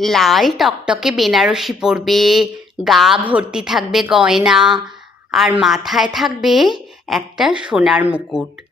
লাল টকটকে বেনারসি পরবে, গা ভর্তি থাকবে গয়না আর মাথায় থাকবে একটা সোনার মুকুট।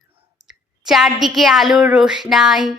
চারদিকে আলোর রোশনাই,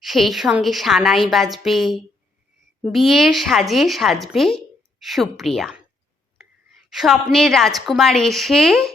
সেই সঙ্গে সানাই বাজবে, বিয়ের সাজে সাজবে সুপ্রিয়া। স্বপ্নের রাজকুমার এসে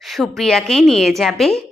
সুপ্রিয়াকে নিয়ে যাবে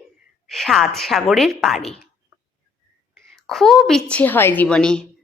সাত সাগরের পাড়ে। খুব ইচ্ছে হয় জীবনে।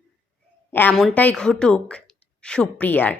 এমনটাই ঘটুক সুপ্রিয়ার।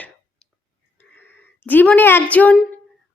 জীবনে একজন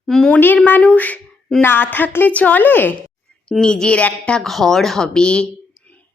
মনের মানুষ না থাকলে চলে? নিজের একটা ঘর হবে।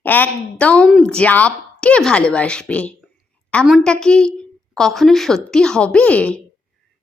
একদম জাপটে ভালোবাসবে। এমনটা কি কখনো সত্যি হবে?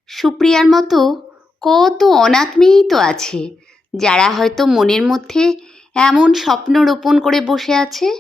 সুপ্রিয়ার মতো কত অনাথ মেয়েই তো আছে, যারা হয়তো মনের মধ্যে এমন স্বপ্ন রোপণ করে বসে আছে।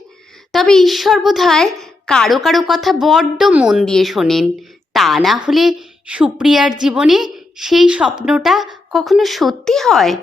তবে ঈশ্বর বোধহয় কারও কারও কথা বড্ড মন দিয়ে শোনেন। তা না হলে সুপ্রিয়ার জীবনে সেই স্বপ্নটা কখনো সত্যি হয়?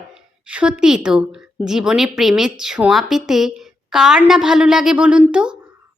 সত্যিই তো, জীবনে প্রেমের ছোঁয়া পেতে কার না ভালো লাগে বলুন তো?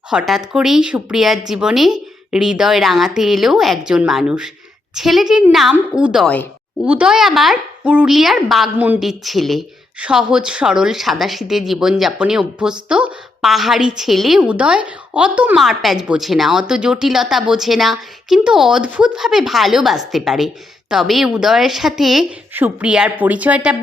হঠাৎ করেই সুপ্রিয়ার জীবনে হৃদয় রাঙাতে এলো একজন মানুষ। ছেলেটির নাম উদয়। উদয় আবার পুরুলিয়ার বাগমুন্ডির ছেলে। সহজ সরল সাদাসিদে জীবনযাপনে অভ্যস্ত পাহাড়ি ছেলে উদয় অত মারপ্যাচ বোঝে না, অত জটিলতা বোঝে না, কিন্তু অদ্ভুতভাবে ভালোবাসতে পারে। তবে উদয়ের সাথে সুপ্রিয়ার পরিচয়টা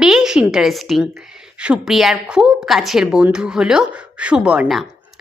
বেশ ইন্টারেস্টিং সুপ্রিয়ার খুব কাছের বন্ধু হলো সুবর্ণা।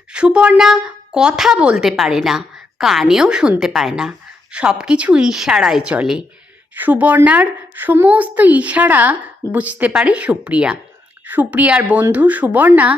সুবর্ণা কথা বলতে পারে না, কানেও শুনতে পায় না সব কিছু ইশারায় চলে। সুবর্ণার সমস্ত ইশারা বুঝতে পারে সুপ্রিয়া। সুপ্রিয়ার বন্ধু সুবর্ণা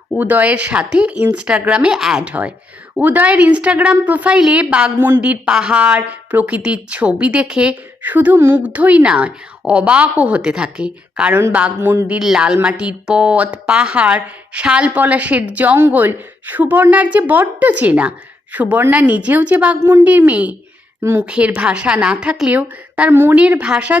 উদয়ের সাথে ইনস্টাগ্রামে অ্যাড হয়। উদয়ের ইনস্টাগ্রাম প্রোফাইলে বাঘমুন্ডির পাহাড়, প্রকৃতির ছবি দেখে শুধু মুগ্ধই নয়, অবাকও হতে থাকে। কারণ বাঘমুন্ডির লাল মাটির পথ, পাহাড়, শাল পলাশের জঙ্গল, সুবর্ণার যে বড্ড চেনা, সুবর্ণা নিজেও যে বাঘমুন্ডির মেয়ে। মুখের ভাষা না থাকলেও তার মনের ভাষা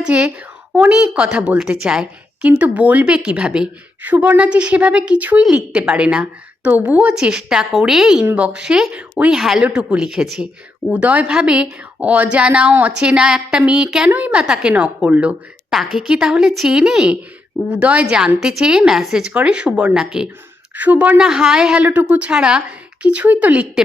যে অনেক কথা বলতে চায় কিন্তু বলবে কীভাবে? সুবর্ণা যে সেভাবে কিছুই লিখতে পারে না। তবুও চেষ্টা করে ইনবক্সে ওই হ্যালোটুকু লিখেছে। উদয় ভাবে অজানা, অচেনা একটা মেয়ে কেনই বা তাকে নক করল? তাকে কি তাহলে চেনে? উদয় জানতে চেয়ে মেসেজ করে সুবর্ণাকে। সুবর্ণা হাই হ্যালোটুকু ছাড়া কিছুই তো লিখতে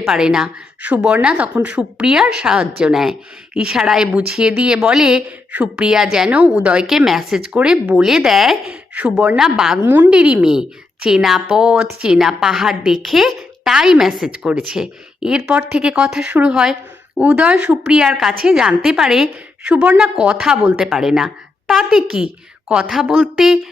পারে না। সুবর্ণা তখন সুপ্রিয়ার সাহায্য নেয়। ইশারায় বুঝিয়ে দিয়ে বলে, সুপ্রিয়া যেন উদয়কে মেসেজ করে বলে দেয়, সুবর্ণা বাঘমুন্ডেরই মেয়ে। চেনা পথ, চেনা পাহাড় দেখে তাই মেসেজ করেছে। এরপর থেকে কথা শুরু হয়। উদয় সুপ্রিয়ার কাছে জানতে পারে, সুবর্ণা কথা বলতে পারে না। তাতে কি? কথা বলতে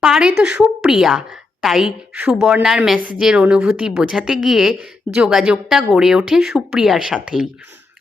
পারে তো সুপ্রিয়া। তাই সুবর্ণার মেসেজের অনুভূতি বোঝাতে গিয়ে যোগাযোগটা গড়ে ওঠে সুপ্রিয়ার সাথেই।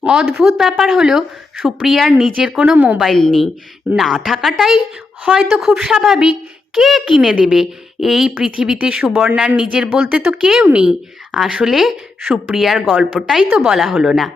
অদ্ভুত ব্যাপার হলো, সুপ্রিয়ার নিজের কোনো মোবাইল নেই। না থাকাটাই হয়তো খুব স্বাভাবিক। কে কিনে দেবে? এই পৃথিবীতে সুবর্ণার নিজের বলতে তো কেউ নেই। আসলে সুপ্রিয়ার গল্পটাই তো বলা হলো না।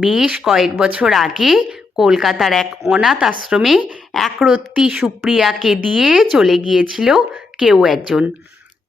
বেশ কয়েক বছর আগে কলকাতার এক অনাথ আশ্রমে একরত্তি সুপ্রিয়াকে দিয়ে চলে গিয়েছিল কেউ একজন।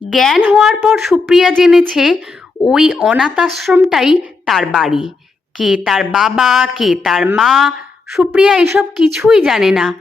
জ্ঞান হওয়ার পর সুপ্রিয়া জেনেছে ওই অনাথ আশ্রমটাই তার বাড়ি। কে তার বাবা, কে তার মা, সুপ্রিয়া এসব কিছুই জানে না।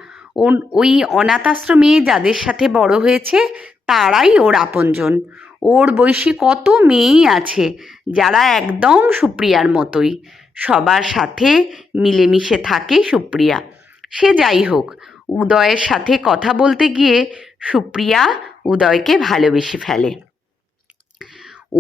ওই অনাথ আশ্রমে যাদের সাথে বড় হয়েছে, তারাই ওর আপনজন। ওর বয়সী কত মেয়েই আছে, যারা একদম সুপ্রিয়ার মতোই। সবার সাথে মিলেমিশে থাকে সুপ্রিয়া। সে যাই হোক, উদয়ের সাথে কথা বলতে গিয়ে সুপ্রিয়া উদয়কে ভালোবেসে ফেলে।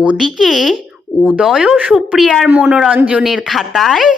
ওদিকে উদয়ও সুপ্রিয়ার মনোরঞ্জনের খাতায়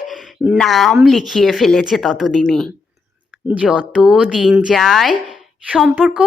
নাম লিখিয়ে ফেলেছে ততদিনে। যত দিন যায়, সম্পর্ক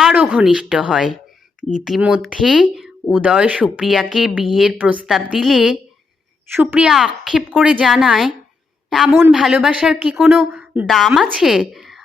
আরও ঘনিষ্ঠ হয়। ইতিমধ্যে উদয় সুপ্রিয়াকে বিয়ের প্রস্তাব দিলে সুপ্রিয়া আক্ষেপ করে জানায়, এমন ভালোবাসার কি কোনো দাম আছে?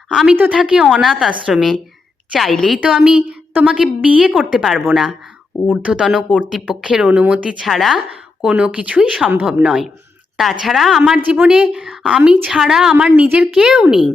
আমি তো থাকি অনাথ আশ্রমে। চাইলেই তো আমি তোমাকে বিয়ে করতে পারব না। ঊর্ধ্বতন কর্তৃপক্ষের অনুমতি ছাড়া কোনো কিছুই সম্ভব নয়। তাছাড়া আমার জীবনে আমি ছাড়া আমার নিজের কেউ নেই।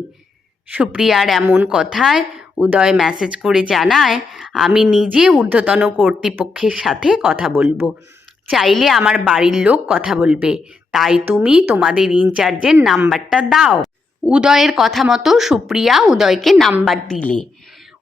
সুপ্রিয়ার এমন কথায় উদয় মেসেজ করে জানায়, আমি নিজে ঊর্ধ্বতন কর্তৃপক্ষের সাথে কথা বলব। চাইলে আমার বাড়ির লোক কথা বলবে। তাই তুমি তোমাদের ইনচার্জের নাম্বারটা দাও। উদয়ের কথা মতো সুপ্রিয়া উদয়কে নাম্বার দিলে।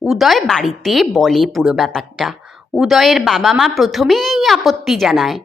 উদয় বাড়িতে বলে পুরো ব্যাপারটা। উদয়ের বাবা মা প্রথমেই আপত্তি জানায়।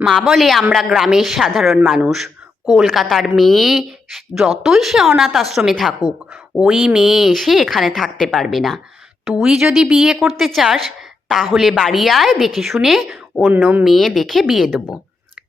মা বলে, আমরা গ্রামের সাধারণ মানুষ। কলকাতার মেয়ে যতই সে অনাথ আশ্রমে থাকুক, ওই মেয়ে এসে এখানে থাকতে পারবে না। তুই যদি বিয়ে করতে চাস, তাহলে বাড়ি আয়, দেখে শুনে অন্য মেয়ে দেখে বিয়ে দেবো।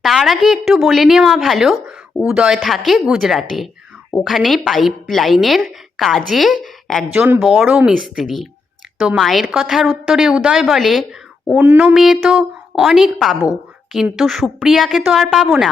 তার আগে একটু বলে নেওয়া ভালো। উদয় থাকে গুজরাটে। ওখানে পাইপ লাইনের কাজে একজন বড় মিস্ত্রি। তো মায়ের কথার উত্তরে উদয় বলে, অন্য মেয়ে তো অনেক পাবো, কিন্তু সুপ্রিয়াকে তো আর পাবো না।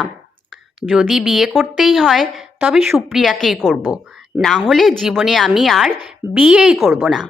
যদি বিয়ে করতেই হয়, তবে সুপ্রিয়াকেই করব। না হলে জীবনে আমি আর বিয়েই করব না।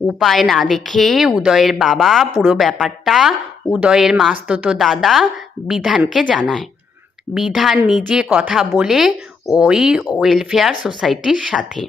উপায় না দেখে উদয়ের বাবা পুরো ব্যাপারটা উদয়ের মাস্ততো দাদা বিধানকে জানায়। বিধান নিজে কথা বলে ওই ওয়েলফেয়ার সোসাইটির সাথে।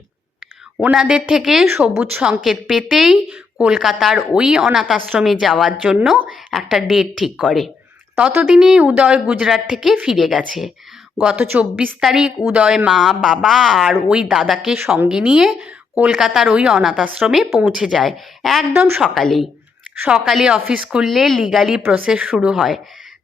ওনাদের থেকে সবুজ সংকেত পেতেই কলকাতার ওই অনাথ আশ্রমে যাওয়ার জন্য একটা ডেট ঠিক করে। ততদিনে উদয় গুজরাট থেকে ফিরে গেছে। গত চব্বিশ তারিখ উদয় মা, বাবা আর ওই দাদাকে সঙ্গে নিয়ে কলকাতার ওই অনাথ আশ্রমে পৌঁছে যায়। একদম সকালেই। সকালে অফিস খুললে লিগালি প্রসেস শুরু হয়।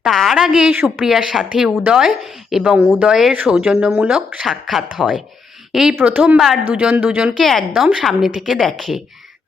তার আগে সুপ্রিয়ার সাথে উদয় এবং উদয়ের সৌজন্যমূলক সাক্ষাৎ হয়। এই প্রথমবার দুজন দুজনকে একদম সামনে থেকে দেখে।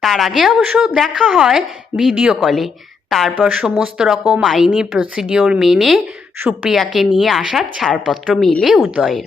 তার আগে অবশ্য দেখা হয় ভিডিও কলে। তারপর সমস্ত রকম আইনি প্রসিডিওর মেনে সুপ্রিয়াকে নিয়ে আসার ছাড়পত্র মেলে উদয়ের।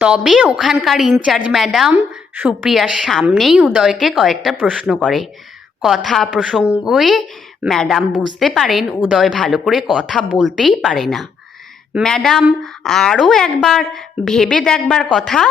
তবে ওখানকার ইনচার্জ ম্যাডাম সুপ্রিয়ার সামনেই উদয়কে কয়েকটা প্রশ্ন করে। কথা প্রসঙ্গে ম্যাডাম বুঝতে পারেন, উদয় ভালো করে কথা বলতেই পারে না। ম্যাডাম, আরও একবার ভেবে দেখবার কথা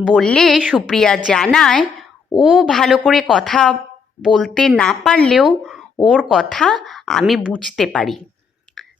বললে সুপ্রিয়া জানায়, ও ভালো করে কথা বলতে না পারলেও ওর কথা আমি বুঝতে পারি।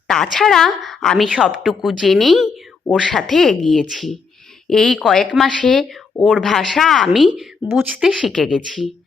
তাছাড়া আমি সবটুকু জেনেই ওর সাথে এগিয়েছি। এই কয়েক মাসে ওর ভাষা আমি বুঝতে শিখে গেছি।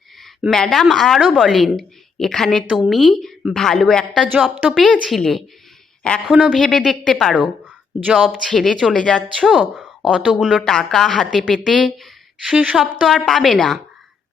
ম্যাডাম আরও বলেন এখানে তুমি ভালো একটা জব তো পেয়েছিলে। এখনও ভেবে দেখতে পারো জব ছেড়ে চলে যাচ্ছ, অতগুলো টাকা হাতে পেতে সেসব তো আর পাবে না।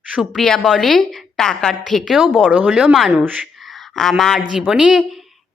সুপ্রিয়া বলে, টাকার থেকেও বড় হলো মানুষ। আমার জীবনে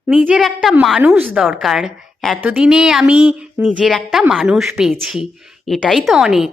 নিজের একটা মানুষ দরকার। এতদিনে আমি নিজের একটা মানুষ পেয়েছি, এটাই তো অনেক।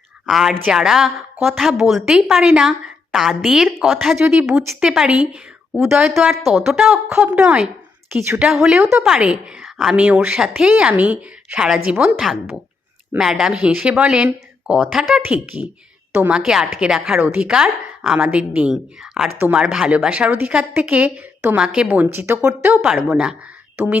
আর যারা কথা বলতেই পারে না তাদের কথা যদি বুঝতে পারি, উদয় তো আর ততটা অক্ষম নয়, কিছুটা হলেও তো পারে। আমি ওর সাথেই আমি সারা জীবন থাকব। ম্যাডাম হেসে বলেন, কথাটা ঠিকই। তোমাকে আটকে রাখার অধিকার আমাদের নেই। আর তোমার ভালোবাসার অধিকার থেকে তোমাকে বঞ্চিত করতেও পারব না। তুমি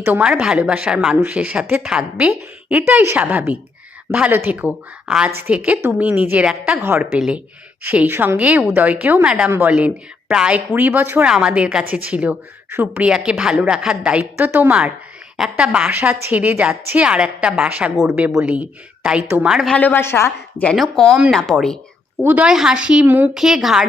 তোমার ভালোবাসার মানুষের সাথে থাকবে, এটাই স্বাভাবিক। ভালো থেকো। আজ থেকে তুমি নিজের একটা ঘর পেলে। সেই সঙ্গে উদয়কেও ম্যাডাম বলেন, প্রায় কুড়ি বছর আমাদের কাছে ছিল। সুপ্রিয়াকে ভালো রাখার দায়িত্ব তোমার। একটা বাসা ছেড়ে যাচ্ছে আর একটা বাসা গড়বে বলেই। তাই তোমার ভালোবাসা যেন কম না পড়ে। উদয় হাসি মুখে ঘাড়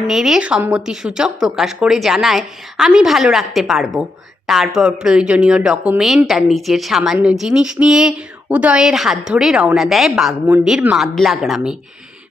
নেড়ে সম্মতিসূচক প্রকাশ করে জানায়, আমি ভালো রাখতে পারব। তারপর প্রয়োজনীয় ডকুমেন্ট আর নিচের সামান্য জিনিস নিয়ে উদয়ের হাত ধরে রওনা দেয় বাঘমুন্ডির মাদলা গ্রামে।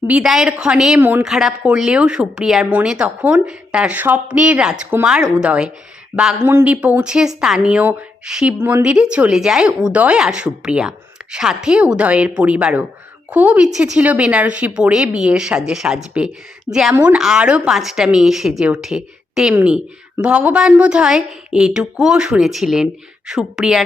বিদায়ের ক্ষণে মন খারাপ করলেও সুপ্রিয়ার মনে তখন তার স্বপ্নের রাজকুমার উদয়। বাঘমুন্ডি পৌঁছে স্থানীয় শিব মন্দিরে চলে যায় উদয় আর সুপ্রিয়া। সাথে উদয়ের পরিবারও। খুব ইচ্ছে ছিল বেনারসি পরে বিয়ের সাজে সাজবে। যেমন আরও পাঁচটা মেয়ে সেজে ওঠে। তেমনি ভগবান বোধ হয় এইটুকুও শুনেছিলেন। সুপ্রিয়ার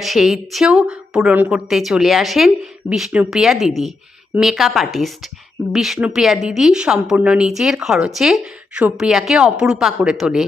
সেই ইচ্ছেও পূরণ করতে চলে আসেন বিষ্ণুপ্রিয়া দিদি মেকআপ আর্টিস্ট বিষ্ণুপ্রিয়া দিদি সম্পূর্ণ নিজের খরচে সুপ্রিয়াকে অপরূপা করে তোলে।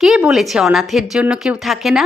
কে বলেছে অনাথের জন্য কেউ থাকে না?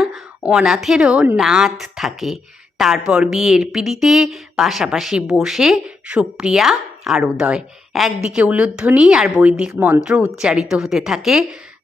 অনাথেরও নাথ থাকে। তারপর বিয়ের পিড়িতে পাশাপাশি বসে সুপ্রিয়া আর উদয়। একদিকে উলুধ্বনি আর বৈদিক মন্ত্র উচ্চারিত হতে থাকে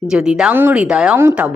যদি দং হৃদয়ং তব,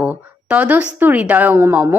তদস্তু হৃদয়ং মম,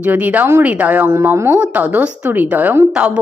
যদি দং হৃদয়ং মম, তদস্তু হৃদয়ং তব।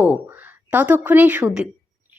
ততক্ষণে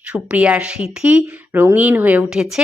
সুপ্রিয়ার সিথি রঙিন হয়ে উঠেছে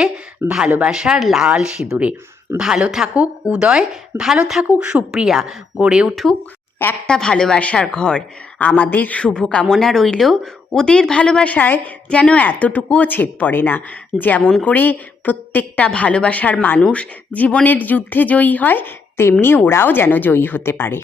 ভালোবাসার লাল সিঁদুরে। ভালো থাকুক উদয়, ভালো থাকুক সুপ্রিয়া, গড়ে উঠুক একটা ভালোবাসার ঘর। আমাদের শুভকামনা রইল ওদের ভালোবাসায় যেন এতটুকুও ছেদ পড়ে না। যেমন করে প্রত্যেকটা ভালোবাসার মানুষ জীবনের যুদ্ধে জয়ী হয়, তেমনি ওরাও যেন জয়ী হতে পারে।